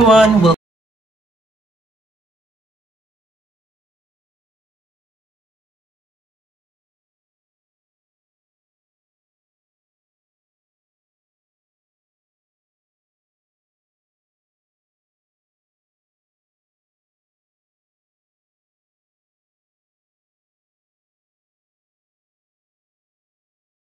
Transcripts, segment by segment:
everyone. We'll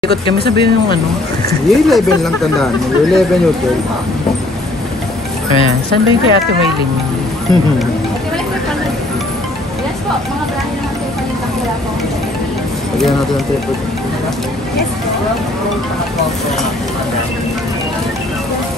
Ikot kami, sabihin yung ano. Yung 11 lang tandaan mo. Yung 11 yung 12. Ayan, saan ba yung kay Ate Maylin? Yes po, mga brand naman kayo panitang wala po. Lagyan natin ang tripod.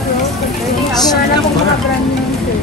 Wala po mga brand new sir.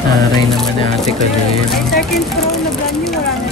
Aray naman ni Ate Kalim. 13 Pro na brand new, wala na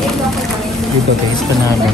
Dito guys, panamin.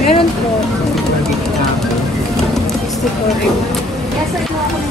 Meron po. 64 rin. Yes sir, kuha ko ng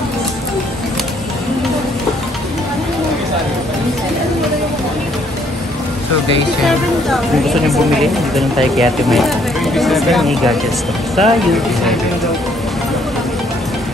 So guys, yan. Kung gusto nyo bumili, dito lang tayo kay Ate May. 7 gadgets to. Sa YouTube.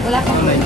Wala pang wait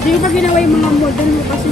lang. Di ba ginawa yung mga model mo kasi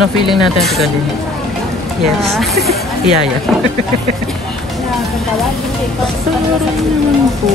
No feeling natin ito din. Yes. yeah, yeah. Hindi pa. Sarap naman po.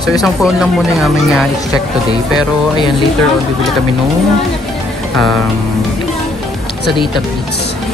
So isang phone lang muna yung amin nga i-check today. Pero ayan, later on bibili kami nung um, sa Data Beats.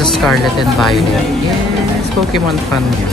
Sa Scarlet and Violet. Yes, Pokemon fan yun.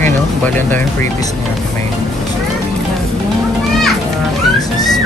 Ayun o, bali ang daming freebies niya. May mga cases.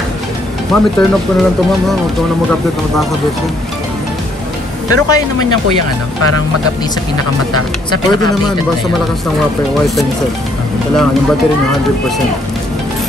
Ma'am, i-turn off ko na lang ito, ma'am. Huwag ko na mag-update ng mataas na version. Pero kaya naman niya kuya ano, parang mag-update sa pinakamata, sa Pwede naman, basta malakas ng wifi, wifi sir. Kailangan, yung battery niya 100%.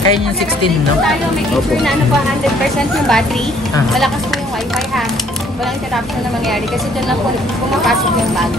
Kaya niya 16, no? Tayo, Opo. sure na ano po, 100% yung battery. Ah. Malakas po yung wifi ha. Walang interruption na mangyari kasi doon lang po pumapasok yung bag.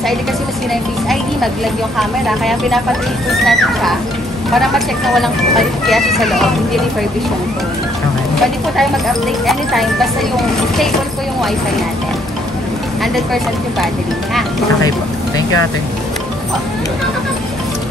Sa ID kasi mas yung face ID, maglag yung camera. Kaya pinapatripos natin siya para ma-check na walang palikiyas sa loob, hindi refurbish yung phone. Okay. Pwede po tayo mag-update anytime basta yung stable po yung wifi natin. 100% yung battery, ha? Okay po. Thank you ate.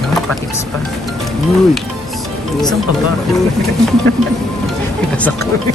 Ano, patips pa. Uy! Isang pa ba? Ibasak ko. 64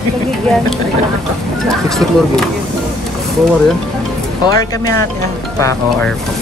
gig. Power yan. OR kami ate ah. Pa OR po.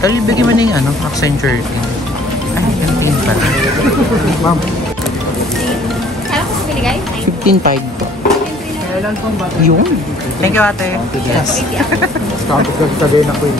Tali, bigyan mo na yung ano, Accenture. Ay, yung pin pala. Ma'am, Kala ko binigay? 15.5 po. Yun. Thank you ate. Yes. tapos lang sa na queen.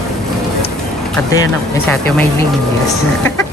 Adena, yes ate, may link.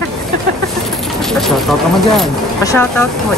Yes. Shoutout naman dyan. Pa-shoutout ma.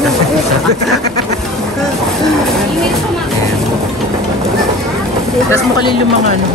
Tapos makalil yung mga ano.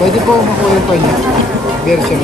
Pwede po makuha yung pa niya. Version.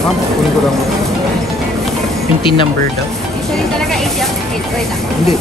Ma'am, kunin ko lang. Yung tin number daw. Usually talaga easy up. Wait, lang. Hindi,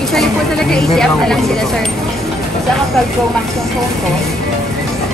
Usually po talaga up na lang sila, sir. Kasi ako pag Pro Max yung phone ko,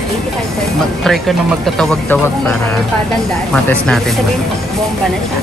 85%. Ma- try ka na magtatawag-tawag para matest natin. Sabihin, bomba na siya.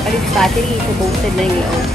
Palit battery, so boosted na yung i-on.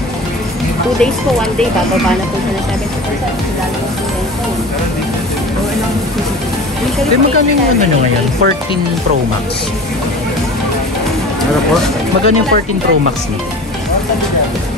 Two days po, one day, bababa na po siya ng 70%. Kasi lalo yung phone phone. Usually Di po, magkano yung ano nyo ngayon? 14 Pro Max. ano po? Magkano yung 14 Pro Max niyo?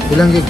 Ilang gig?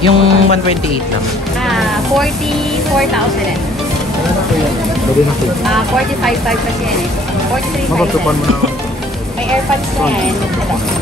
Yung 128 lang. Ah, 44,000 eh. Pwede na. Ah, 45,500 kasi yan eh. 43,500. Makatupan mo na. May AirPods na yan.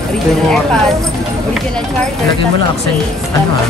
Original AirPods, original charger. Lagyan mo lang accent. Ano ah.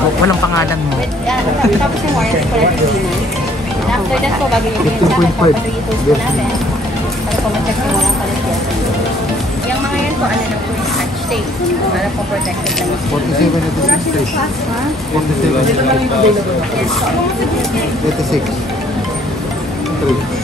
Oh, walang pangalan mo. Ah, tapos yung warranty ko lang After that po, bago yung pinag sa akin, 15.5. papatry-tools po natin. Para po ma-check paligyan. Yung mga yan po, ano lang po yung touch tape. Para po protected lang yung 47 ito 6 47 Yes po. 86 3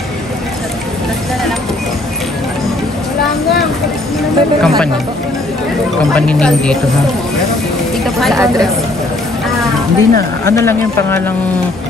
Basta na lang po. Company. Company name dito ha. Dito po sa address. Hindi na. Ano lang yung pangalang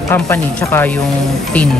company tsaka yung tin.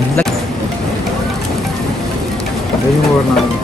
Ayun war namin.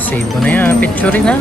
Save mo na. Picture na.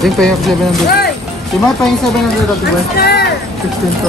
Ding, pahing ako 700. Si May, pahing 700 ito ba? 16 to.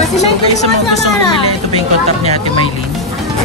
Kasi So, may guys, sa mga gustong bumili, ito pa yung contact ni Ate Maylin.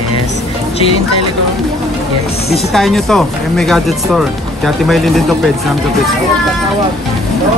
Yes. Jaylin Telecom. Yes. Bisitahin nyo to, MA Gadget Store. Kaya timaylin din to, peds namin to Facebook.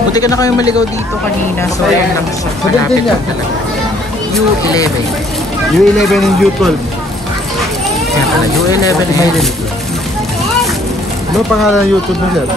Buti ka na kayo maligaw dito kanina. So, ayun lang. Sabihin Malapit lang yan. talaga. U11. U11 and U12. Yan pala. U11 and Ano pangalan ng YouTube mo, sir?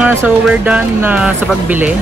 Ah, so we're done na sa pagbili.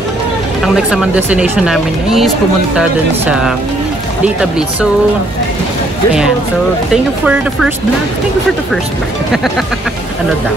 Ang next naman destination namin is pumunta dun sa Data Blitz. So, ayan. So, thank you for the first vlog. Thank you for the first vlog. ano daw.